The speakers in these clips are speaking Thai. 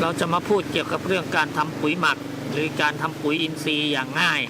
เราจะมาพูดเกี่ยวกับเรื่องการทำปุ๋ยหมัก หรือการทำปุ๋ยอินทรีย์อย่างง่าย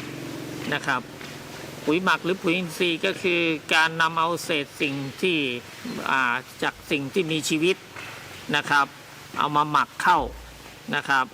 นะครับ ปุ๋ยหมักหรือปุ๋ยอินทรีย์ก็คือการนำเอาเศษสิ่งที่จากสิ่งที่มีชีวิตนะครับ เอามาหมักเข้านะครับ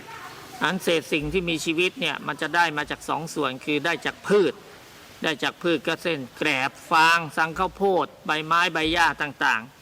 อันเศษสิ่งที่มีชีวิตเนี่ยมันจะได้มาจากสองส่วนคือได้จากพืช ได้จากพืชก็เช่นแกลบฟางสังข้าวโพด ใบไม้ใบหญ้าต่างๆ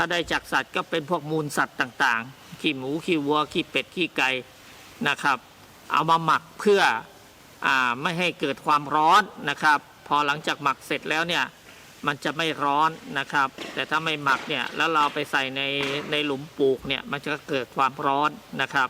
ถ้าได้จากสัตว์ก็เป็นพวกมูลสัตว์ต่างๆ ขี้หมูขี้วัวขี้เป็ดขี้ไก่นะครับ เอามาหมักเพื่ออไม่ให้เกิดความร้อนนะครับ พอหลังจากหมักเสร็จแล้วเนี่ยมันจะไม่ร้อนนะครับ แต่ถ้าไม่หมักเนี่ยแล้วเราไปใส่ในในหลุมปลูกเนี่ยมันจะเกิดความร้อนนะครับ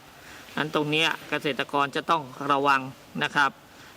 อันตรงนี้เกษตรกรจะต้องระวังนะครับ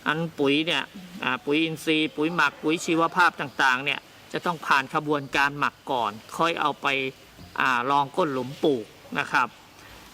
อันปุ๋ยเนี่ยปุ๋ยอินทรีย์ ปุ๋ยหมักปุ๋ยชีวภาพต่างๆเนี่ย จะต้องผ่านขบวนการหมักก่อน ค่อยเอาไปอาลองก้นหลุมปลูกนะครับ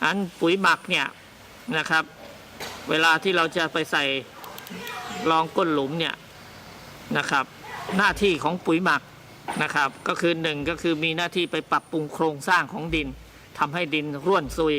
อันปุ๋ยหมักเนี่ยนะครับ เวลาที่เราจะไปใส่รองก้นหลุมเนี่ยนะครับ หน้าที่ของปุ๋ยหมักนะครับ ก็คือหนึ่งก็คือมีหน้าที่ไปปรับปรุงโครงสร้างของดินทำให้ดินร่วนซุย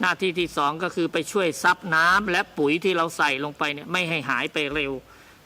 หน้าที่ที่สองก็คือไปช่วยซับน้ำและปุ๋ยที่เราใส่ลงไปเนี่ยไม่ให้หายไปเร็ว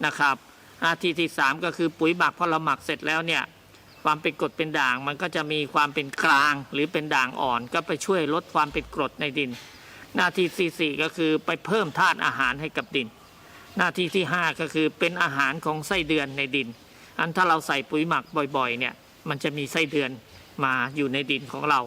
นะครับ หน้าที่ที่สามก็คือปุ๋ยหมักพอเราหมักเสร็จแล้วเนี่ยความเป็นกรดเป็นด่างมันก็จะมีความเป็นกลางหรือเป็นด่างอ่อน ก็ไปช่วยลดความเป็นกรดในดิน หน้าที่ที่สี่ก็คือไปเพิ่มธาตุอาหารให้กับดิน หน้าที่ที่ห้าก็คือเป็นอาหารของไส้เดือนในดิน อันถ้าเราใส่ปุ๋ยหมักบ่อยๆเนี่ยมันจะมีไส้เดือนมาอยู่ในดินของเรา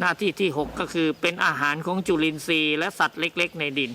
หน้าที่ที่ 6 ก็คือเป็นอาหารของจุลินทรีย์และสัตว์เล็ก ๆ ในดิน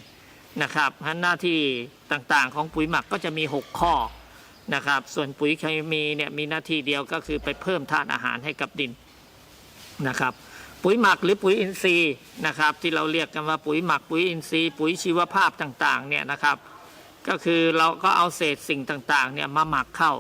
นะครับฉะนั้นหน้าที่ต่างๆของปุ๋ยหมักก็จะมี 6 ข้อ นะครับ ส่วนปุ๋ยเคมีเนี่ยมีหน้าที่เดียวก็คือไปเพิ่มธาตุอาหารให้กับดินนะครับ ปุ๋ยหมักหรือปุ๋ยอินทรีย์นะครับ ที่เราเรียกกันว่าปุ๋ยหมักปุ๋ยอินทรีย์ ปุ๋ยชีวภาพต่างๆเนี่ยนะครับ ก็คือเราก็เอาเศษสิ่งต่างๆเนี่ยมาหมักเข้า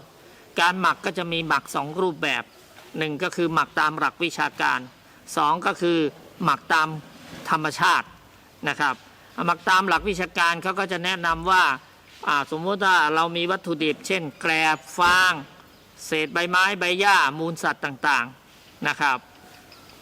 การหมักก็จะมีหมักสองรูปแบบหนึ่งก็คือหมักตามหลักวิชาการสองก็คือหมักตามธรรมชาตินะครับหมักตามหลักวิชาการเขาก็จะแนะนำว่าอ่า สมมติว่าเรามีวัตถุดิบ เช่น แกลบฟาง เศษใบไม้ใบหญ้ามูลสัตว์ต่างๆนะครับ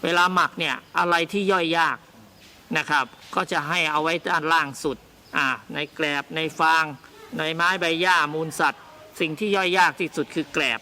เวลาหมักเนี่ยอะไรที่ย่อยยากนะครับ ก็จะให้เอาไว้ด้านล่างสุดในแกลบในฟาง ในไม้ใบหญ้ามูลสัตว์ สิ่งที่ย่อยยากที่สุดคือแกลบ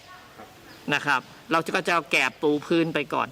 นะครับ เราก็จะเอาแกลบปูพื้นไปก่อน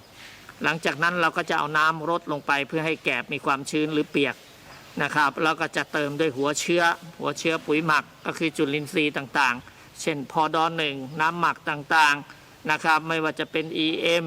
หลังจากนั้นเราก็จะเอาน้ำรดลงไปเพื่อให้แกลบมีความชื้นหรือเปียก นะครับแล้วก็จะเติมด้วยหัวเชื้อ หัวเชื้อปุ๋ยหมักก็คือจุลินทรีย์ต่างๆ เช่นพอดอหนึ่งน้ำหมักต่างๆนะครับไม่ว่าจะเป็น EM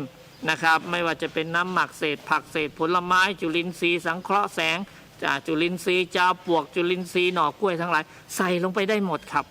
นะครับไม่ว่าจะเป็นน้ำหมักเศษ ผักเศษผลไม้ จุลินทรีย์สังเคราะห์แสงจากจุลินทรีย์จาปวกจุลินทรีย์หน่อกล้วยทั้งหลายใส่ลงไปได้หมดครับ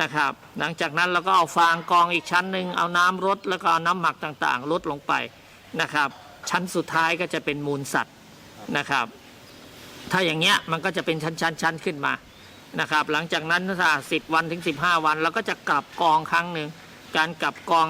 นะครับ หลังจากนั้นเราก็เอาฟางกองอีกชั้นหนึ่งเอาน้ำรดแล้วก็เอาน้ำหมักต่างๆลดลงไปนะครับ ชั้นสุดท้ายก็จะเป็นมูลสัตว์นะครับ ถ้าอย่างเงี้ยมันก็จะเป็นชั้นๆชั้นขึ้นมานะครับ หลังจากนั้นถ้าสิบวันถึง 15 วันเราก็จะกลับกองครั้งหนึ่งการกลับกอง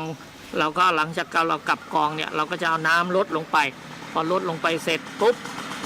เราก็หลังจากเรากลับกองเนี่ยเราก็จะเอาน้ำลดลงไป พอลดลงไปเสร็จปุ๊บ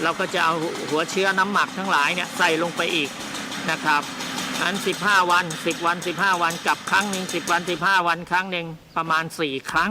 เราก็จะเอาหัวเชื้อน้ำหมักทั้งหลายเนี่ยใส่ลงไปอีกนะครับอัน 15 วัน 10 วัน 15 วันกลับครั้งหนึ่ง10 วัน 15 วันครั้งหนึ่งประมาณ 4 ครั้ง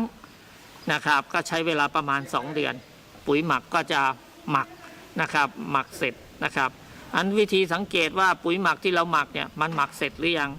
นะครับ ก็ใช้เวลาประมาณ 2 เดือน ปุ๋ยหมักก็จะหมักนะครับหมักเสร็จ นะครับ อันวิธีสังเกตว่าปุ๋ยหมักที่เราหมักเนี่ยมันหมักเสร็จหรือยัง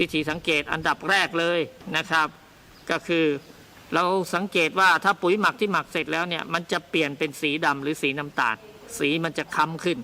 วิธีสังเกตอันดับแรกเลยนะครับ ก็คือเราสังเกตว่าถ้าปุ๋ยหมักที่หมักเสร็จแล้วเนี่ยมันจะเปลี่ยนเป็นสีดำหรือสีน้ำตาล สีมันจะค้ำขึ้น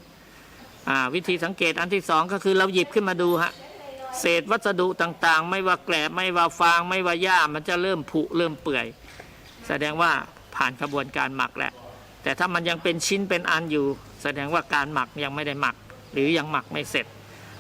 วิธีสังเกตอันที่สองก็คือเราหยิบขึ้นมาดูฮะเศษวัสดุต่างๆ ไม่ว่าแกลบไม่ว่าฟาง ไม่ว่าหญ้ามันจะเริ่มผุเริ่มเปื่อย แสดงว่าผ่านกระบวนการหมักแล้วแต่ถ้ามันยังเป็นชิ้นเป็นอันอยู่ แสดงว่าการหมักยังไม่ได้หมัก หรือยังหมักไม่เสร็จ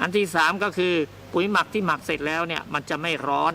อันที่สามก็คือปุ๋ยหมักที่หมักเสร็จแล้วเนี่ยมันจะไม่ร้อน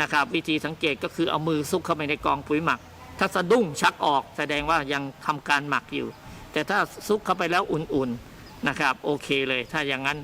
นะครับวิธีสังเกตก็คือเอามือซุกเข้าไปในกองปุ๋ยหมัก ถ้าสะดุ้งชักออกแสดงว่ายังทำการหมักอยู่ แต่ถ้าซุกเข้าไปแล้วอุ่นๆนะครับโอเคเลย ถ้าอย่างนั้น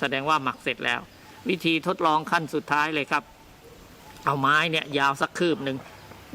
แสดงว่าหมักเสร็จแล้ว วิธีทดลองขั้นสุดท้ายเลยครับ เอาไม้เนี่ยยาวสักคืบหนึ่ง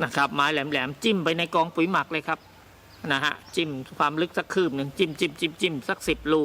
นะครับไม้แหลมๆจิ้มไปในกองปุ๋ยหมักเลยครับ นะฮะจิ้มความลึกสักคืบหนึ่งจิ้มจิ้มจิ้มจิ้มสักสิบรู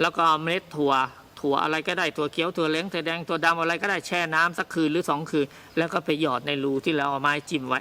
แล้วก็เมล็ดถั่วถั่วอะไรก็ได้ถั่วเขียวถั่วเหลืองถั่วแดงถั่วดำอะไรก็ได้แช่น้ำสักคืนหรือสองคืน แล้วก็ไปหยอดในรูที่เราเอาไม้จิ้มไว้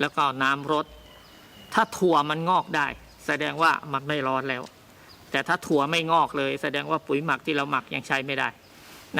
แล้วก็น้ำรดถ้าถั่วมันงอกได้ แสดงว่ามันไม่ร้อนแล้ว แต่ถ้าถั่วไม่งอกเลย แสดงว่าปุ๋ยหมักที่เราหมักยังใช้ไม่ได้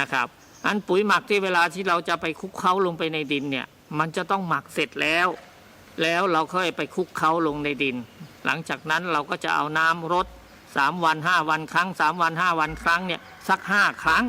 นะครับอันปุ๋ยหมักที่เวลาที่เราจะไปคุกเคล้าลงไปในดินเนี่ย มันจะต้องหมักเสร็จแล้ว แล้วเราค่อยไปคลุกเคล้าลงในดิน หลังจากนั้นเราก็จะเอาน้ำรดสามวันห้าวันครั้งสามวันห้าวันครั้งเนี่ยสักห้าครั้ง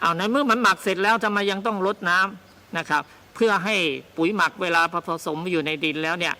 เอาในเมื่อมันหมักเสร็จแล้วทำไมยังต้องรดน้ำนะครับ เพื่อให้ปุ๋ยหมักเวลาผสมอยู่ในดินแล้วเนี่ย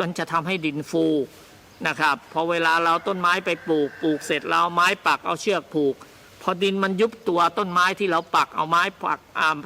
มันจะทำให้ดินฟูนะครับพอเวลาเราต้นไม้ไปปลูกปลูกเสร็จเราไม้ปักเอาเชือกผูก อดินมันยุบตัวต้นไม้ที่เราปักเอาไม้ปัก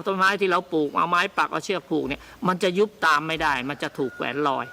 ต้นไม้ที่เราปลูกเอาไม้ปักเอาเชือกผูกเนี่ยมันจะยุบตามไม่ได้ มันจะถูกแขวนลอย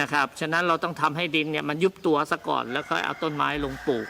นะครับ ฉะนั้นเราต้องทำให้ดินเนี่ยมันยุบตัวซะก่อนแล้วค่อยเอาต้นไม้ลงปลูก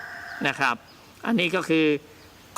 นะครับ อันนี้ก็คือ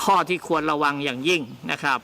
ข้อที่ควรระวังอย่างยิ่งนะครับ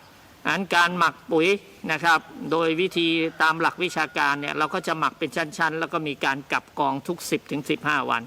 อันการหมักปุ๋ยนะครับ โดยวิธีตามหลักวิชาการเนี่ยเราก็จะหมักเป็นชั้น ๆ แล้วก็มีการกลับกองทุก 10ถึง15 วัน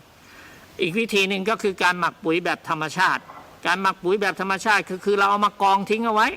อีกวิธีหนึ่งก็คือการหมักปุ๋ยแบบธรรมชาติ การหมักปุ๋ยแบบธรรมชาติคือคือเราเอามากองทิ้งเอาไว้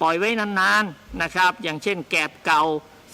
ปล่อยไว้นานๆนะครับ อย่างเช่นแกบเก่า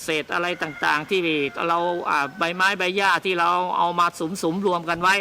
เศษอะไรต่างๆ ที่เราใบไม้ใบหญ้าที่เราเอามาสุมๆรวมกันไว้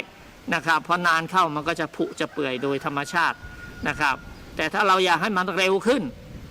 นะครับพอนานเข้ามันก็จะผุจะเปื่อยโดยธรรมชาตินะครับ แต่ถ้าเราอยากให้มันเร็วขึ้น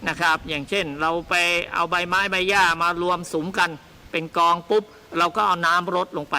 นะครับ อย่างเช่นเราไปเอาใบไม้ใบหญ้ามารวมสุมกัน เป็นกองปุ๊บ เราก็เอาน้ำรดลงไป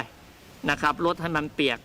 นะครับรดให้มันเปียก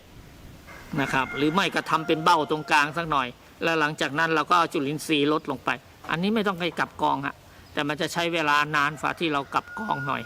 นะครับ หรือไม่ก็ทำเป็นเบ้าตรงกลางสักหน่อย แล้วหลังจากนั้นเราก็เอาจุลินทรีย์ลดลงไป อันนี้ไม่ต้องไปกลับกองฮะแต่มันจะใช้เวลานานฝ่าที่เรากลับกองหน่อย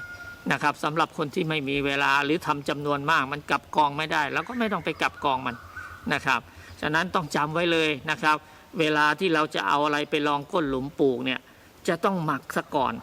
นะครับสำหรับคนที่ไม่มีเวลาหรือทำจำนวนมาก มันกลับกองไม่ได้ แล้วก็ไม่ต้องไปกลับกองมันนะครับฉะนั้นต้องจำไว้เลยนะครับ เวลาที่เราจะเอาอะไรไปลองก้นหลุมปลูกเนี่ยจะต้องหมักซะก่อน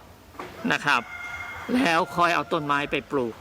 นะครับ แล้วค่อยเอาต้นไม้ไปปลูก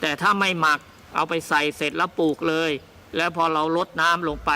แต่ถ้าไม่หมักเอาไปใส่เสร็จแล้วปลูกเลย แล้วพอเราลดน้ำลงไป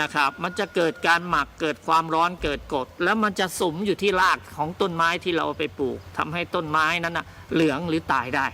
นะครับ มันจะเกิดการหมักเกิดความร้อนเกิดกด แล้วมันจะสุมอยู่ที่รากของต้นไม้ที่เราไปปลูกทำให้ต้นไม้นั้นนะเหลืองหรือตายได้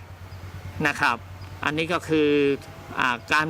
นะครับ อันนี้ก็คืออการ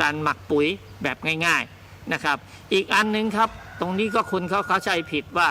การหมักปุ๋ยแบบง่ายๆนะครับ อีกอันหนึงครับ ตรงนี้ก็คุณเขาเข้าใจผิดว่า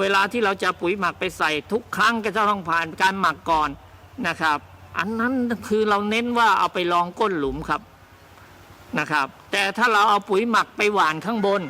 เวลาที่เราจะปุ๋ยหมักไปใส่ทุกครั้งก็จะต้องผ่านการหมักก่อนนะครับ อันนั้นคือเราเน้นว่าเอาไปลองก้นหลุมครับ นะครับ แต่ถ้าเราเอาปุ๋ยหมักไปหว่านข้างบน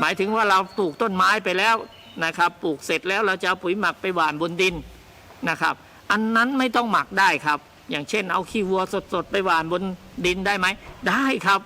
หมายถึงว่าเราปลูกต้นไม้ไปแล้วนะครับ ปลูกเสร็จแล้วเราจะเอาปุ๋ยหมักไปหว่านบนดินนะครับ อันนั้นไม่ต้องหมักได้ครับ อย่างเช่น เอาขี้วัวสดๆไปหว่านบนดินได้ไหมได้ครับ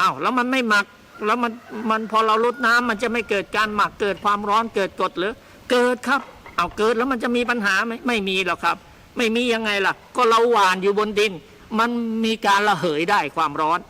อ้าวแล้วมันไม่หมักแล้วมันมันพอเราลดน้ำมันจะไม่เกิดการหมักเกิดความร้อนเกิดกดหรือเกิดครับ เอาเกิดแล้วมันจะมีปัญหาไหมไม่มีหรอกครับ ไม่มียังไงล่ะ ก็เราหว่านอยู่บนดิน มันมีการระเหยได้ความร้อน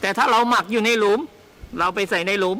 แต่ถ้าเราหมักอยู่ในหลุม เราไปใส่ในหลุม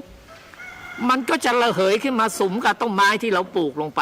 มันก็จะระเหยขึ้นมาสมกับต้นไม้ที่เราปลูกลงไป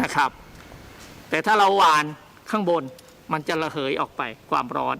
นะครับ แต่ถ้าเราหวานข้างบนมันจะระเหยออกไปความร้อน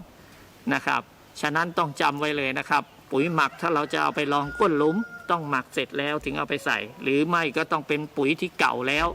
นะครับ ฉะนั้นต้องจำไว้เลยนะครับ ปุ๋ยหมักถ้าเราจะเอาไปลองก้นหลุม ต้องหมักเสร็จแล้วถึงเอาไปใส่ หรือไม่ก็ต้องเป็นปุ๋ยที่เก่าแล้ว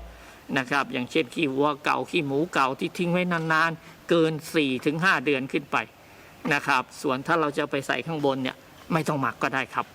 นะครับ อย่างเช่นขี้วัวเก่าขี้หมูเก่าที่ทิ้งไว้นานๆ เกิน 4-5 เดือนขึ้นไปนะครับ ส่วนถ้าเราจะไปใส่ข้างบนเนี่ยไม่ต้องหมักก็ได้ครับ